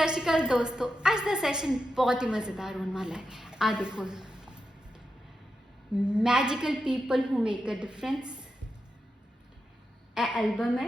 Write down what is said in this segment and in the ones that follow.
ਸਤਿ ਸ਼੍ਰੀ ਅਕਾਲ ਦੋਸਤੋ ਅੱਜ ਦਾ ਸੈਸ਼ਨ ਬਹੁਤ ਹੀ ਮਜ਼ੇਦਾਰ ਹੋਣ ਵਾਲਾ ਹੈ ਆ ਦੇਖੋ magical people who make a difference ਇਹ ਐਲਬਮ ਹੈ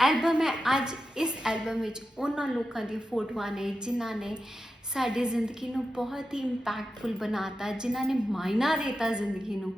ਐਲਬਮ ਹੈ ਅੱਜ ਇਸ ਐਲਬਮ ਵਿੱਚ ਉਹਨਾਂ ਲੋਕਾਂ ਦੀਆਂ ਫੋਟੋਆਂ ਨੇ ਜਿਨ੍ਹਾਂ ਨੇ ਸਾਡੀ ਜ਼ਿੰਦਗੀ ਨੂੰ ਬਹੁਤ ਹੀ ਇੰਪੈਕਟਫੁਲ ਬਣਾਤਾ, ਜਿਨ੍ਹਾਂ ਨੇ ਮਾਇਨਾ ਦਿੱਤਾ ਜ਼ਿੰਦਗੀ ਨੂੰ,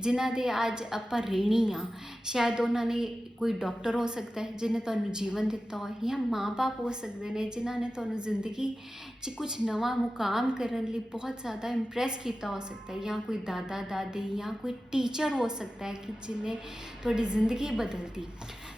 ਜਿਨ੍ਹਾਂ ਦੇ ਅੱਜ ਆਪਾਂ ਰੇਣੀ ਆ। ਸ਼ਾਇਦ ਉਹਨਾਂ ਨੇ ਕੋਈ ਡਾਕਟਰ ਹੋ ਸਕਦਾ ਹੈ, ਜਿਹਨੇ ਤੁਹਾਨੂੰ ਜੀਵਨ ਦਿੱਤਾ ਹੋਵੇ ਜਾਂ ਮਾਪੇ ਹੋ ਸਕਦੇ ਨੇ, ਜਿਨ੍ਹਾਂ ਨੇ ਤੁਹਾਨੂੰ ਜ਼ਿੰਦਗੀ 'ਚ ਕੁਝ ਨਵਾਂ ਮੁਕਾਮ ਕਰਨ ਲਈ ਬਹੁਤ ਜ਼ਿਆਦਾ ਇੰਪ੍ਰੈਸ ਕੀਤਾ ਹੋ ਸਕਦਾ ਹੈ, ਜਾਂ ਕੋਈ ਦਾਦਾ, ਦਾਦੀ, ਜਾਂ ਕੋਈ ਟੀਚਰ ਹੋ ਸਕਦਾ ਹੈ ਕਿ ਜਿਹਨੇ ਤੁਹਾਡੀ ਜ਼ਿੰਦਗੀ ਬਦਲਦੀ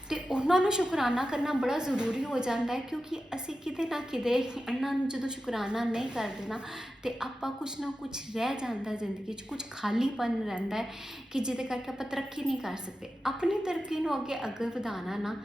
ਤੇ ਉਹਨਾਂ ਨੂੰ ਸ਼ੁਕਰਾਨਾ ਕਰਨਾ ਬੜਾ ਜ਼ਰੂਰੀ ਹੋ ਜਾਂਦਾ ਹੈ, ਕਿਉਂਕਿ ਅਸੀਂ ਕਿਤੇ ਨਾ ਕਿਤੇ ਇਹਨਾਂ ਨੂੰ ਜਦੋਂ ਸ਼ੁਕਰਾਨਾ ਨਹੀਂ ਕਰਦੇ ਨਾ ਤੇ ਆਪਾਂ ਕੁਛ ਨਾ ਕੁਛ ਰਹਿ ਜਾਂਦਾ ਜ਼ਿੰਦਗੀ 'ਚ ਕੁਝ ਖਾਲੀਪਨ ਰਹਿੰਦਾ ਹੈ ਕਿ ਜਿਹਦੇ ਕਰਕੇ ਆਪਾਂ ਤਰੱਕੀ ਨਹੀਂ ਕਰ ਸਕਦੇ। ਆਪਣੀ ਤਰੱਕੀ ਨੂੰ ਅੱਗੇ ਅੱਗੇ ਵਧਾਉਣਾ ਨਾ,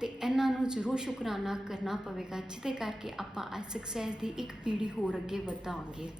ਤੇ ਇਹਨਾਂ ਨੂੰ ਜ਼ਰੂਰ ਸ਼ੁਕਰਾਨਾ ਕਰਨਾ ਪਵੇਗਾ, ਜਿਹਦੇ ਕਰਕੇ ਆਪਾਂ ਅੱਜ ਸਕਸੈਸ ਦੀ ਇੱਕ ਪੀੜ੍ਹੀ ਹੋਰ ਅੱਗੇ ਵਧਾਵਾਂਗੇ।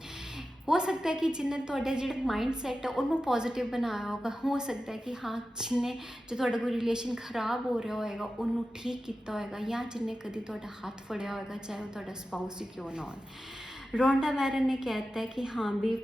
ਹੋ ਸਕਦਾ ਹੈ ਕਿ ਜਿਹਨੇ ਤੁਹਾਡੇ ਜਿਹੜੇ ਮਾਈਂਡ ਸੈਟ ਹੈ ਉਹਨੂੰ ਪੋਜ਼ਿਟਿਵ ਬਣਾਇਆ ਹੋਗਾ ਹੋ ਸਕਦਾ ਹੈ ਕਿ ਹਾਂ, ਜਿੰਨੇ ਜੇ ਤੁਹਾਡਾ ਕੋਈ ਰਿਲੇਸ਼ਨ ਖਰਾਬ ਹੋ ਰਿਹਾ ਹੋਏਗਾ, ਉਹਨੂੰ ਠੀਕ ਕੀਤਾ ਹੋਏਗਾ ਜਾਂ ਜਿੰਨੇ ਕਦੀ ਤੁਹਾਡਾ ਹੱਥ ਫੜਿਆ ਹੋਏਗਾ, ਚਾਹੇ ਉਹ ਤੁਹਾਡਾ ਸਪਾਊਸ ਹੀ ਕਿਉਂ ਨਾ ਹੋਵੇ ਰੋਂਡਾ ਮੈਰਨ ਨੇ ਕਹਿਤਾ ਹੈ ਕਿ ਹਾਂ ਵੀ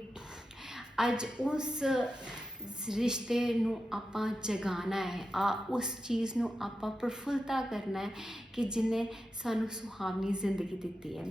ਅੱਜ ਉਸ ਰਿਸ਼ਤੇ ਨੂੰ ਆਪਾਂ ਜਗਾਣਾ ਹੈ, ਆ ਉਸ ਚੀਜ਼ ਨੂੰ ਆਪਾਂ ਪ੍ਰਫੁੱਲਤਾ ਕਰਨਾ ਹੈ ਕਿ ਜਿਨੇ ਸਾਨੂੰ ਸੁਹਾਵਣੀ ਜ਼ਿੰਦਗੀ ਦਿੱਤੀ ਹੈ।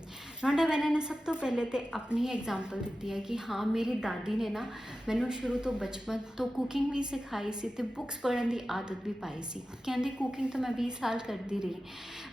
ਰੋਂਡਾ ਮੈਰਨ ਨੇ ਸਭ ਤੋਂ ਪਹਿਲੇ ਤੇ ਆਪਣੀ ਐਗਜ਼ਾਮਪਲ ਦਿੱਤੀ ਹੈ ਕਿ ਹਾਂ, ਮੇਰੀ ਦਾਦੀ ਨੇ ਨਾ ਮੈਨੂੰ ਸ਼ੁਰੂ ਤੋਂ ਬਚਪਨ ਤੋਂ ਕੁਕਿੰਗ ਵੀ ਸਿਖਾਈ ਸੀ ਤੇ ਬੁੱਕਸ ਪੜ੍ਹਨ ਦੀ ਆਦਤ ਵੀ ਪਾਈ ਸੀ। ਕਹਿੰਦੇ ਕੁਕਿੰਗ ਤਾਂ ਮੈਂ 20 ਸਾਲ ਕਰਦੀ ਰਹੀ,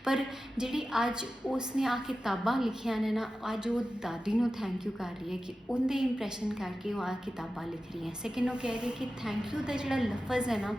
ਪਰ ਜਿਹੜੀ ਅੱਜ ਉਸ ਨੇ ਆ ਕਿਤਾਬਾਂ ਲਿਖੀਆਂ ਨੇ ਨਾ, ਅੱਜ ਉਹ ਦਾਦੀ ਨੂੰ ਥੈਂਕ ਯੂ ਕਰ ਰਹੀ ਹੈ ਕਿ ਉਹਦੇ ਇੰਪ੍ਰੈਸ਼ਨ ਕਰਕੇ ਉਹ ਆ ਕਿਤਾਬਾਂ ਲਿਖ ਰਹੀ ਹੈ ਸੈਕਿੰਡ ਉਹ ਕਹਿ ਰਹੀ ਕਿ ਥੈਂਕ ਯੂ ਦਾ ਜਿਹੜਾ ਲਫ਼ਜ਼ ਹੈ ਨਾ,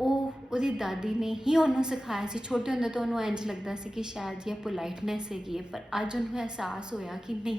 ਉਹ ਉਹਦੀ ਦਾਦੀ ਨੇ ਹੀ ਉਹਨੂੰ ਸਿਖਾਇਆ ਸੀ। ਛੋਟੇ ਹੁੰਦੇ ਤੋਂ ਉਹਨੂੰ ਇੰਜ ਲੱਗਦਾ ਸੀ ਕਿ ਸ਼ਾਇਦ ਇਹ ਪੋਲਾਈਟਨੈਸ ਹੈਗੀ ਹੈ, ਪਰ ਅੱਜ ਉਹਨੂੰ ਅਹਿਸਾਸ ਹੋਇਆ ਕਿ ਨਹੀਂ,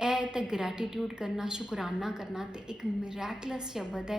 ਇਹ ਤਾਂ ਗ੍ਰੈਟੀਟਿਊਡ ਕਰਨਾ, ਸ਼ੁਕਰਾਨਾ ਕਰਨਾ ਤੇ ਇੱਕ ਮਿਰਾਕਲਸ ਸ਼ਬਦ ਹੈ।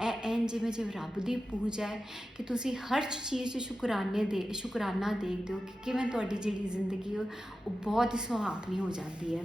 ਇਹ ਐਂ ਜਿਵੇਂ ਜਿਵੇਂ ਰੱਬ ਦੀ ਪੂਜਾ ਹੈ ਕਿ ਤੁਸੀਂ ਹਰ ਚੀਜ਼ 'ਚ ਸ਼ੁਕਰਾਨੇ ਦੇ, ਸ਼ੁਕਰਾਨਾ ਦੇਖਦੇ ਹੋ ਕਿ ਕਿਵੇਂ ਤੁਹਾਡੀ ਜਿਹੜੀ ਜ਼ਿੰਦਗੀ ਹੈ, ਉਹ ਬਹੁਤ ਹੀ ਸੁਹਾਵਣੀ ਹੋ ਜਾਂਦੀ ਹੈ।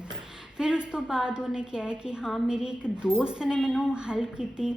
ਫਿਰ ਉਸ ਤੋਂ ਬਾਅਦ ਉਹਨੇ ਕਿਹਾ ਕਿ ਹਾਂ, ਮੇਰੀ ਇੱਕ ਦੋਸਤ ਨੇ ਮੈਨੂੰ ਹੈਲਪ ਕੀਤੀ।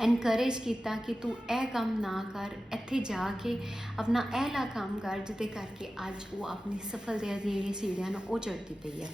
ਐਨਕਰੇਜ ਕੀਤਾ ਕਿ ਤੂੰ ਇਹ ਕੰਮ ਨਾ ਕਰ, ਇੱਥੇ ਜਾ ਕੇ ਆਪਣਾ ਇਹਲਾ ਕੰਮ ਕਰ, ਜਿਹਦੇ ਕਰਕੇ ਅੱਜ ਉਹ ਆਪਣੀ ਸਫਲਤਾ ਦੀਆਂ ਜਿਹੜੀਆਂ ਸੀੜੀਆਂ ਨੇ ਉਹ ਚੜ੍ਹਦੀ ਪਈ ਹੈ।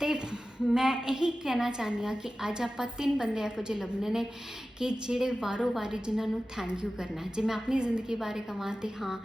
ਤੇ ਮੈਂ ਇਹੀ ਕਹਿਣਾ ਚਾਹੁੰਦੀ ਹਾਂ ਕਿ ਅੱਜ ਆਪਾਂ ਤਿੰਨ ਬੰਦੇ ਇਹੋ ਜਿਹੇ ਲੱਭਣੇ ਨੇ ਕਿ ਜਿਹੜੇ ਵਾਰੋ ਵਾਰੀ ਜਿਨ੍ਹਾਂ ਨੂੰ ਥੈਂਕ ਯੂ ਕਰਨਾ ਜੇ ਮੈਂ ਆਪਣੀ ਜ਼ਿੰਦਗੀ ਬਾਰੇ ਕਹਾਂ ਤੇ ਹਾਂ,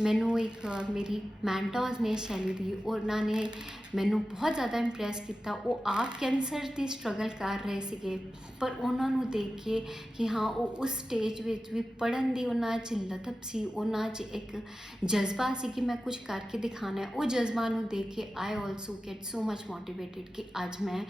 ਮੈਨੂੰ ਇੱਕ ਮੇਰੀ ਮੈਂਟੋਰਸ ਨੇ ਸ਼ੈਲੀ ਦੀ, ਉਹਨਾਂ ਨੇ ਮੈਨੂੰ ਬਹੁਤ ਜ਼ਿਆਦਾ ਇੰਪ੍ਰੈਸ ਕੀਤਾ। ਉਹ ਆਪ ਕੈਂਸਰ ਦੀ ਸਟਰਗਲ ਕਰ ਰਹੇ ਸੀਗੇ, ਪਰ ਉਹਨਾਂ ਨੂੰ ਦੇਖ ਕੇ ਕਿ ਹਾਂ, ਉਹ ਉਸ ਸਟੇਜ ਵਿੱਚ ਵੀ ਪੜਨ ਦੀ ਉਹਨਾਂ 'ਚ ਲਤਫ ਸੀ, ਉਹਨਾਂ 'ਚ ਇੱਕ ਜਜ਼ਬਾ ਸੀ ਕਿ ਮੈਂ ਕੁਝ ਕਰਕੇ ਦਿਖਾਣਾ ਹੈ। ਉਹ ਜਜ਼ਬਾ ਨੂੰ ਦੇਖ ਕੇ I also get so much motivated ਕਿ ਅੱਜ ਮੈਂ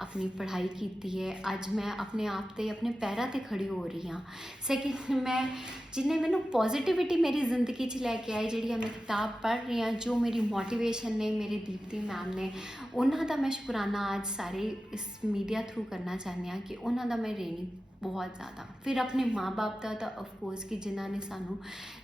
ਆਪਣੀ ਪੜ੍ਹਾਈ ਕੀਤੀ ਹੈ, ਅੱਜ ਮੈਂ ਆਪਣੇ ਆਪ ਤੇ ਆਪਣੇ ਪੈਰਾਂ ਤੇ ਖੜੀ ਹੋ ਰਹੀ ਹਾਂ। ਸੈਕਿੰਡ ਮੈਂ ਜਿਨੇ ਮੈਨੂੰ ਪੋਜ਼ਿਟਿਵਿਟੀ ਮੇਰੀ ਜ਼ਿੰਦਗੀ 'ਚ ਲੈ ਕੇ ਆਈ ਜਿਹੜੀ ਆ ਮੈਂ ਕਿਤਾਬ ਪੜ੍ਹ ਰਹੀ ਹਾਂ, ਜੋ ਮੇਰੀ ਮੋਟੀਵੇਸ਼ਨ ਨੇ, ਮੇਰੇ ਦੀਪਤੀ ਮੈਮ ਨੇ, ਉਹਨਾਂ ਦਾ ਮੈਂ ਸ਼ੁਕਰਾਨਾ ਅੱਜ ਸਾਰੇ ਇਸ ਮੀਡੀਆ ਥਰੂ ਕਰਨਾ ਚਾਹੁੰਦੀ ਹਾਂ ਕਿ ਉਹਨਾਂ ਦਾ ਮੈਂ ਰੇਣੀ ਬਹੁਤ ਜ਼ਿਆਦਾ। ਫਿਰ ਆਪਣੇ ਮਾਪੇ ਦਾ ਤਾਂ ਆਫ ਕੋਰਸ ਕਿ ਜਿਨ੍ਹਾਂ ਨੇ ਸਾਨੂੰ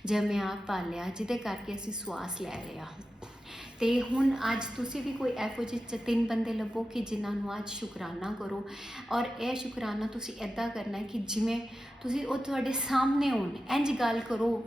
ਜੰਮਿਆ, ਪਾਲਿਆ, ਜਿਹਦੇ ਕਰਕੇ ਅਸੀਂ ਸਵਾਸ ਲੈ ਰਹੇ ਹਾਂ। ਤੇ ਹੁਣ ਅੱਜ ਤੁਸੀਂ ਵੀ ਕੋਈ ਇਹੋ ਜਿਹੇ ਤਿੰਨ ਬੰਦੇ ਲੱਭੋ ਕਿ ਜਿਨ੍ਹਾਂ ਨੂੰ ਅੱਜ ਸ਼ੁਕਰਾਨਾ ਕਰੋ। ਔਰ ਇਹ ਸ਼ੁਕਰਾਨਾ ਤੁਸੀਂ ਐਦਾਂ ਕਰਨਾ ਕਿ ਜਿਵੇਂ ਤੁਸੀਂ ਉਹ ਤੁਹਾਡੇ ਸਾਹਮਣੇ ਹੋਣ। ਇੰਜ ਗੱਲ ਕਰੋ,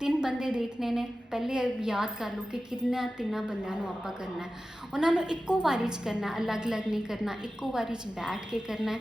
ਤਿੰਨ ਬੰਦੇ ਦੇਖਣੇ ਨੇ, ਪਹਿਲੇ ਯਾਦ ਕਰ ਲਓ ਕਿ ਕਿੰਨਾ ਤਿੰਨਾਂ ਬੰਦਿਆਂ ਨੂੰ ਆਪਾਂ ਕਰਨਾ। ਉਹਨਾਂ ਨੂੰ ਇੱਕੋ ਵਾਰੀ 'ਚ ਕਰਨਾ, ਅਲੱਗ-ਅਲੱਗ ਨਹੀਂ ਕਰਨਾ, ਇੱਕੋ ਵਾਰੀ 'ਚ ਬੈਠ ਕੇ ਕਰਨਾ।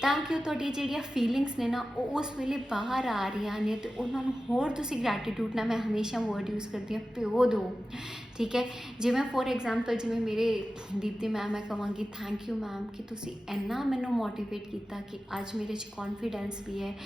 ਤਾਂ ਕਿ ਉਹ ਤੁਹਾਡੀ ਜਿਹੜੀਆਂ ਫੀਲਿੰਗਸ ਨੇ ਨਾ, ਉਹ ਉਸ ਵੇਲੇ ਬਾਹਰ ਆ ਰਹੀਆਂ ਨੇ ਤੇ ਉਹਨਾਂ ਨੂੰ ਹੋਰ ਤੁਸੀਂ ਗ੍ਰੈਟੀਟਿਊਡ ਨਾਲ, ਮੈਂ ਹਮੇਸ਼ਾ ਵਰਡ ਯੂਜ਼ ਕਰਦੀ ਹਾਂ, ਪਿਓ ਦਿਓ ਠੀਕ ਹੈ? ਜਿਵੇਂ ਫੋਰ ਐਗਜ਼ਾਮਪਲ ਜਿਵੇਂ ਮੇਰੇ ਦੀਪਤੀ ਮੈਮ ਮੈਂ ਕਹਾਂਗੀ ਥੈਂਕ ਯੂ ਮੈਮ ਕਿ ਤੁਸੀਂ ਇੰਨਾ ਮੈਨੂੰ ਮੋਟੀਵੇਟ ਕੀਤਾ ਕਿ ਅੱਜ ਮੇਰੇ 'ਚ ਕੌਨਫੀਡੈਂਸ ਵੀ ਹੈ।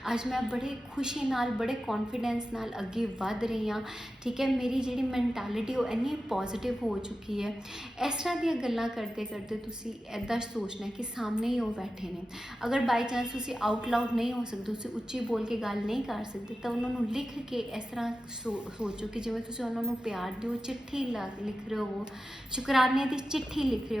ਅੱਜ ਮੈਂ ਬੜੇ ਖੁਸ਼ੀ ਨਾਲ, ਬੜੇ ਕੌਨਫੀਡੈਂਸ ਨਾਲ ਅੱਗੇ ਵਧ ਰਹੀ ਹਾਂ। ਠੀਕ ਹੈ? ਮੇਰੀ ਜਿਹੜੀ ਮੈਂਟੈਲਿਟੀ ਉਹ ਇੰਨੀ ਪੋਜ਼ਿਟਿਵ ਹੋ ਚੁੱਕੀ ਹੈ। ਇਸ ਤਰ੍ਹਾਂ ਦੀਆਂ ਗੱਲਾਂ ਕਰਦੇ ਕਰਦੇ ਤੁਸੀਂ ਐਦਾਂ ਸੋਚਣਾ ਕਿ ਸਾਹਮਣੇ ਹੀ ਉਹ ਬੈਠੇ ਨੇ। ਅਗਰ ਬਾਈ ਚਾਂਸ ਤੁਸੀਂ ਆਊਟ ਲਾਊਡ ਨਹੀਂ ਹੋ ਸਕਦੇ, ਤੁਸੀਂ ਉੱਚੀ ਬੋਲ ਕੇ ਗੱਲ ਨਹੀਂ ਕਰ ਸਕਦੇ, ਤਾਂ ਉਹਨਾਂ ਨੂੰ ਲਿਖ ਕੇ ਇਸ ਤਰ੍ਹਾਂ ਸੋ- ਸੋਚੋ ਕਿ ਜਿਵੇਂ ਤੁਸੀਂ ਉਹਨਾਂ ਨੂੰ ਪਿਆਰ ਦਿਓ ਚਿੱਠੀ ਲਾ- ਲਿਖ ਰਹੇ ਹੋ ਸ਼ੁਕਰਾਨੇ ਦੀ ਚਿੱਠੀ ਲਿਖ ਰਹੇ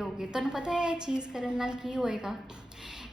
ਹੋਗੇ ਤੁਹਾਨੂੰ ਪਤਾ ਹੈ ਇਹ ਚੀਜ਼ ਕਰਨ ਨਾਲ ਕੀ ਹੋਏਗਾ?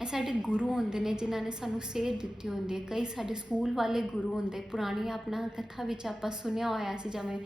ਇਹ ਸਾਡੇ ਗੁਰੂ ਹੁੰਦੇ ਨੇ ਜਿਨ੍ਹਾਂ ਨੇ ਸਾਨੂੰ ਸੇਧ ਦਿੱਤੀ ਹੁੰਦੀ ਹੈ। ਕਈ ਸਾਡੇ ਸਕੂਲ ਵਾਲੇ ਗੁਰੂ ਹੁੰਦੇ, ਪੁਰਾਣੀਆਂ ਆਪਣਾ ਕਥਾ ਵਿੱਚ ਆਪਾਂ ਸੁਣਿਆ ਹੋਇਆ ਸੀ, ਜਿਵੇਂ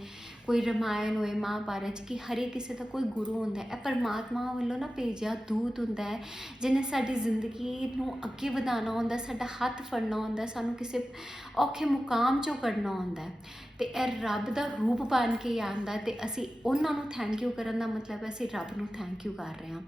ਕੋਈ ਰਮਾਇਣ ਹੋਏ, ਮਹਾਭਾਰਤ 'ਚ, ਕਿ ਹਰੇ ਕਿਸੇ ਦਾ ਕੋਈ ਗੁਰੂ ਹੁੰਦਾ ਹੈ, ਇਹ ਪਰਮਾਤਮਾ ਵੱਲੋਂ ਨਾ ਭੇਜਿਆ ਦੂਤ ਹੁੰਦਾ ਹੈ, ਜਿਹਨੇ ਸਾਡੀ ਜ਼ਿੰਦਗੀ ਨੂੰ ਅੱਗੇ ਵਧਾਉਣਾ ਹੁੰਦਾ, ਸਾਡਾ ਹੱਥ ਫੜਨਾ ਹੁੰਦਾ, ਸਾਨੂੰ ਕਿਸੇ ਔਖੇ ਮੁਕਾਮ 'ਚੋਂ ਕੱਢਣਾ ਹੁੰਦਾ ਹੈ। ਤੇ ਇਹ ਰੱਬ ਦਾ ਰੂਪ ਬਣ ਕੇ ਆਉਂਦਾ ਤੇ ਅਸੀਂ ਉਹਨਾਂ ਨੂੰ ਥੈਂਕ ਯੂ ਕਰਨ ਦਾ ਮਤਲਬ ਹੈ, ਅਸੀਂ ਰੱਬ ਨੂੰ ਥੈਂਕ ਯੂ ਕਰ ਰਹੇ ਹਾਂ।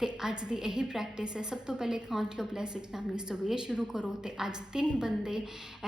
ਤੇ ਅੱਜ ਦੀ ਇਹੀ ਪ੍ਰੈਕਟਿਸ ਹੈ, ਸਭ ਤੋਂ ਪਹਿਲੇ ਕਾਊਂਟ ਯੋਰ ਬਲੇਸਿੰਗਸ ਨਾਮੀ ਸਵੇਰ ਸ਼ੁਰੂ ਕਰੋ ਤੇ ਅੱਜ ਤਿੰਨ ਬੰਦੇ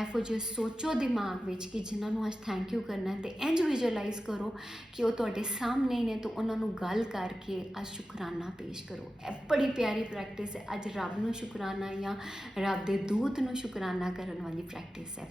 ਇਹੋ ਜਿਹੇ ਸੋਚੋ ਦਿਮਾਗ ਵਿੱਚ ਕਿ ਜਿਨ੍ਹਾਂ ਨੂੰ ਅੱਜ ਥੈਂਕ ਯੂ ਕਰਨਾ ਹੈ ਤੇ ਇੰਜ ਵਿਜ਼ੂਅਲਾਈਜ਼ ਕਰੋ ਕਿ ਉਹ ਤੁਹਾਡੇ ਸਾਹਮਣੇ ਨੇ ਤਾਂ ਉਹਨਾਂ ਨੂੰ ਗੱਲ ਕਰਕੇ ਅੱਜ ਸ਼ੁਕਰਾਨਾ ਪੇਸ਼ ਕਰੋ। ਇਹ ਬੜੀ ਪਿਆਰੀ ਪ੍ਰੈਕਟਿਸ ਹੈ, ਅੱਜ ਰੱਬ ਨੂੰ ਸ਼ੁਕਰਾਨਾ ਜਾਂ ਰੱਬ ਦੇ ਦੂਤ ਨੂੰ ਸ਼ੁਕਰਾਨਾ ਕਰਨ ਵਾਲੀ ਪ੍ਰੈਕਟਿਸ ਹੈ।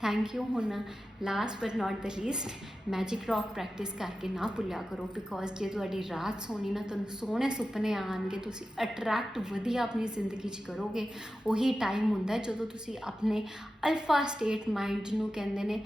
ਥੈਂਕ ਯੂ ਹੁਣ last but not the least magic rock practice ਕਰਕੇ ਨਾ ਭੁੱਲਿਆ ਕਰੋ ਬਿਕੋਜ਼ ਜੇ ਤੁਹਾਡੀ ਰਾਤ ਸੋਣੀ ਨਾ, ਤੁਹਾਨੂੰ ਸੋਹਣੇ ਸੁਪਨੇ ਆਣਗੇ ਤੁਸੀਂ ਅਟਰੈਕਟ ਵਧੀਆ ਆਪਣੀ ਜ਼ਿੰਦਗੀ 'ਚ ਕਰੋਗੇ, ਉਹੀ ਟਾਈਮ ਹੁੰਦਾ ਜਦੋਂ ਤੁਸੀਂ ਆਪਣੇ ਅਲਫਾ ਸਟੇਟ ਮਾਈਂਡ ਨੂੰ ਕਹਿੰਦੇ ਨੇ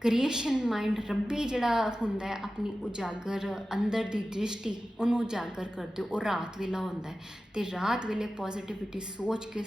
ਕ੍ਰੀਏਸ਼ਨ ਮਾਈਂਡ ਰੱਬੀ ਜਿਹੜਾ ਹੁੰਦਾ ਹੈ, ਆਪਣੀ ਉਜਾਗਰ ਅੰਦਰ ਦੀ ਦ੍ਰਿਸ਼ਟੀ, ਉਹਨੂੰ ਉਜਾਗਰ ਕਰਦੇ ਹੋ। ਉਹ ਰਾਤ ਵੇਲਾ ਹੁੰਦਾ ਹੈ ਤੇ ਰਾਤ ਵੇਲੇ ਪੋਜ਼ਿਟਿਵਿਟੀ ਸੋਚ ਕੇ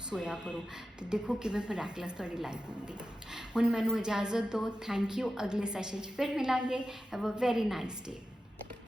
ਸੋਇਆ ਕਰੋ। ਤੇ ਦੇਖੋ ਕਿਵੇਂ ਮਿਰਾਕਲਸ ਤੁਹਾਡੀ ਲਾਈਫ ਹੁੰਦੀ ਹੈ। ਹੁਣ ਮੈਨੂੰ ਇਜਾਜ਼ਤ ਦਿਓ। ਥੈਂਕ ਯੂ ਅਗਲੇ ਸੈਸ਼ਨ 'ਚ ਫਿਰ ਮਿਲਾਂਗੇ। Have a very nice day